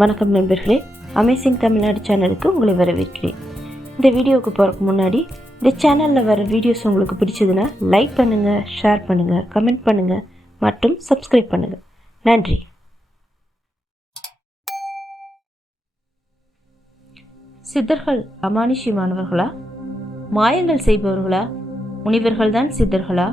வணக்கம் நண்பர்களே. அமேசிங் தமிழ்நாடு சேனலுக்கு உங்களை வரவேற்கிறேன். இந்த வீடியோவுக்கு போகிறதுக்கு முன்னாடி இந்த சேனலில் வர வீடியோஸ் உங்களுக்கு பிடிச்சதுன்னா லைக் பண்ணுங்கள் ஷேர் பண்ணுங்கள் கமெண்ட் பண்ணுங்கள் மற்றும் சப்ஸ்கிரைப் பண்ணுங்கள் நன்றி. சித்தர்கள் அமானுஷ்யமானவர்களா? மாயங்கள் செய்பவர்களா? முனிவர்கள்தான் சித்தர்களா?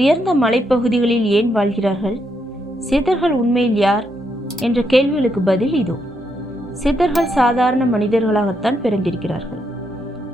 உயர்ந்த மலைப்பகுதிகளில் ஏன் வாழ்கிறார்கள்? சித்தர்கள் உண்மையில் யார்? என்ற கேள்விகளுக்கு பதில் இதோ. சித்தர்கள் சாதாரண மனிதர்களாகத்தான் பிறந்திருக்கிறார்கள்.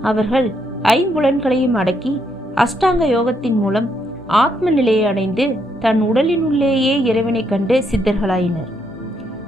அவர்கள் ஐம்புலன்களையும் அடக்கி அஷ்டாங்க யோகத்தின் மூலம் ஆத்ம நிலையை அடைந்து தன் உடலினுள்ளேயே இறைவனை கண்டு சித்தர்களாயினர்.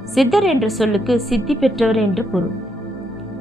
சித்தர் என்ற சொல்லுக்கு சித்தி பெற்றவர் என்று பொருள்.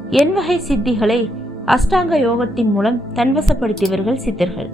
என் வகை சித்திகளை அஷ்டாங்க யோகத்தின் மூலம் தன்வசப்படுத்தியவர்கள் சித்தர்கள்.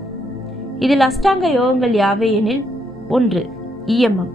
இதில் அஷ்டாங்க யோகங்கள் யாவை எனில் ஒன்று இயமம்.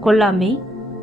கொல்லாமை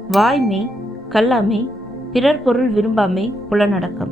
வாய்மை கல்லாமை பிறர் பொருள் விரும்பாமை புலனடக்கம்.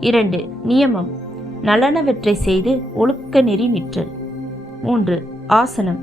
இரண்டு நியமம். நலனவற்றை செய்து ஒழுக்க நெறி நிற்றல். மூன்று ஆசனம்.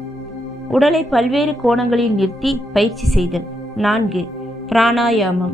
உடலை பல்வேறு கோணங்களில் நிறுத்தி பயிற்சி செய்தல். நான்கு பிராணாயாமம்.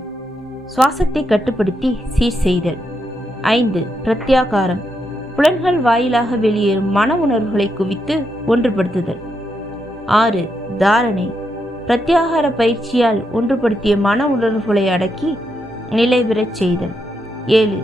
சுவாசத்தை கட்டுப்படுத்தி சீர் செய்தல். ஐந்து பிரத்யாகாரம். புலன்கள் வாயிலாக வெளியேறும் மன உணர்வுகளை குவித்து ஒன்றுபடுத்துதல். ஆறு தாரணை. பிரத்யாகார பயிற்சியால் ஒன்றுபடுத்திய மன உணர்வுகளை அடக்கி நிலைபெறச் செய்தல். ஏழு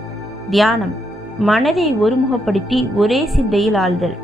தியானம். மனதை ஒருமுகப்படுத்தி ஒரே சிந்தையில் ஆழ்தல்.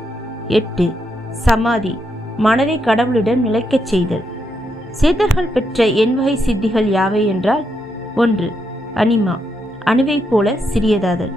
எட்டு சமாதி. மனதை கடவுளிடம் நிலைக்கச் செய்தல். சித்தர்கள் பெற்ற எண்வகை சித்திகள் யாவை என்றால் ஒன்று அனிமா. அணுவைப் போல சிறியதாதல்.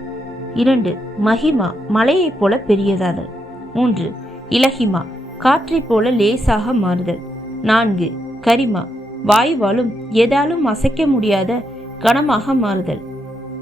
இரண்டு மகிமா. மலையைப் போல பெரியதாதல். மூன்று இலகிமா. காற்றைப் போல லேசாக மாறுதல். நான்கு கரிமா வாயுவாலும் எதாலும் அசைக்க முடியாத கனமாக மாறுதல்.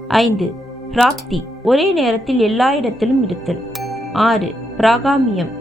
ஐந்து பிராப்தி ஒரே நேரத்தில் எல்லா இடத்திலும் இருத்தல். ஆறு பிராகாமியம்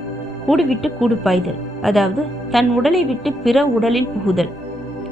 கூடுவிட்டு கூடு பாய்தல் அதாவது தன் உடலை விட்டு பிற உடலில் புகுதல்.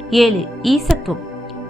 ஏழு ஈசத்துவம்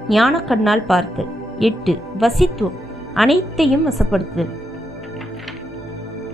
ஞான கண்ணால் பார்த்தல். எட்டு வசித்துவம் அனைத்தையும் வசப்படுத்துதல்.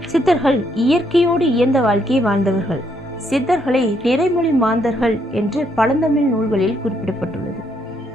சித்தர்கள் இயற்கையோடு இயந்த வாழ்க்கையை வாழ்ந்தவர்கள். சித்தர்களை நிறைமொழி மாந்தர்கள் என்று பழந்தமிழ் நூல்களில் குறிப்பிடப்பட்டுள்ளது.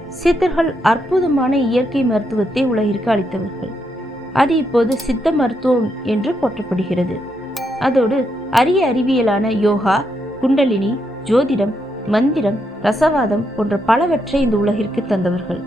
சித்தர்கள் அற்புதமான இயற்கை மருத்துவத்தை உலகிற்கு அளித்தவர்கள். அது இப்போது சித்த மருத்துவம் என்று போற்றப்படுகிறது. அதோடு அரிய அறிவியலான யோகா குண்டலினி ஜோதிடம் மந்திரம் ரசவாதம் போன்ற பலவற்றை இந்த உலகிற்கு தந்தவர்கள்.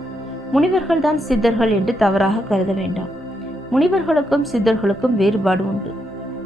முனிவர்கள் தான் சித்தர்கள் என்று தவறாக கருத வேண்டாம். முனிவர்களுக்கும் சித்தர்களுக்கும் வேறுபாடு உண்டு.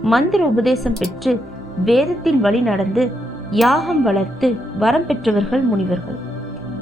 மந்திர உபதேசம் பெற்று வேதத்தின் வழி நடந்து யாகம் வளர்த்து வரம் பெற்றவர்கள் முனிவர்கள்.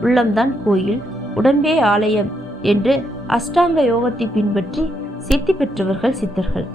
உள்ளம்தான் கோயில் உடம்பே ஆலயம் என்று அஷ்டாங்க யோகத்தை பின்பற்றி சித்தி பெற்றவர்கள் சித்தர்கள்.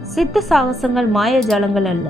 சித்த சாகசங்கள் மாயஜாலங்கள் அல்ல.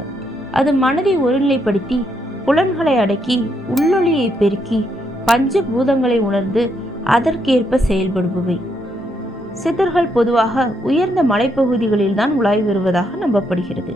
அது மனதை ஒருநிலைப்படுத்தி புலன்களை அடக்கி உள்ளொளியை பெருக்கி பஞ்ச பூதங்களை உணர்ந்து அதற்கேற்ப செயல்படுபவை. சித்தர்கள் பொதுவாக உயர்ந்த மலைப்பகுதிகளில் தான் உலாய் வருவதாக நம்பப்படுகிறது.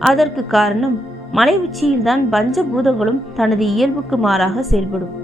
அதற்கு காரணம் மலை உச்சியில்தான் பஞ்சபூதங்களும் தனது இயல்புக்கு மாறாக செயல்படும்.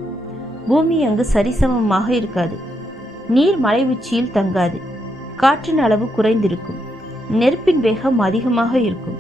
பூமி அங்கு சரிசமமாக இருக்காது. நீர் மலை உச்சியில் தங்காது. காற்றின் அளவு குறைந்திருக்கும். நெருப்பின் வேகம் அதிகமாக இருக்கும்.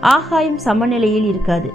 ஆகாயம் சமநிலையில் இருக்காது.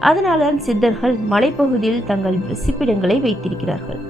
அதனால்தான் சித்தர்கள் மலைப்பகுதியில் தங்கள் வசிப்பிடங்களை வைத்திருக்கிறார்கள்.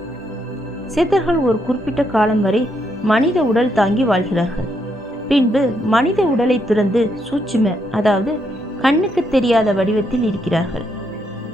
சித்தர்கள் ஒரு குறிப்பிட்ட காலம் வரை மனித உடல் தாங்கி வாழ்கிறார்கள். பின்பு மனித உடலை துறந்து சூட்சும அதாவது கண்ணுக்கு தெரியாத வடிவத்தில் இருக்கிறார்கள்.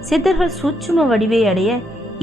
சித்தர்கள் சூட்சும வடிவை அடைய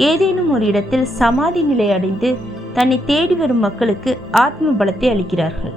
ஏதேனும் ஒரு இடத்தில் சமாதி நிலை அடைந்து தன்னை தேடி வரும் மக்களுக்கு ஆத்ம பலத்தை அளிக்கிறார்கள்.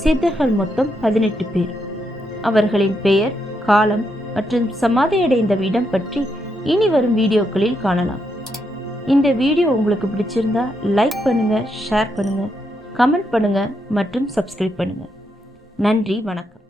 சித்தர்கள் மொத்தம் பதினெட்டு பேர். அவர்களின் பெயர் காலம் மற்றும் சமாதி அடைந்த இடம் பற்றி இனி வரும் வீடியோக்களில் காணலாம். இந்த வீடியோ உங்களுக்கு பிடிச்சிருந்தா லைக் பண்ணுங்க ஷேர் பண்ணுங்க. கமெண்ட் பண்ணுங்கள் மற்றும் சப்ஸ்கிரைப் பண்ணுங்கள் நன்றி வணக்கம்.